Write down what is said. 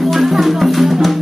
我的腊肉不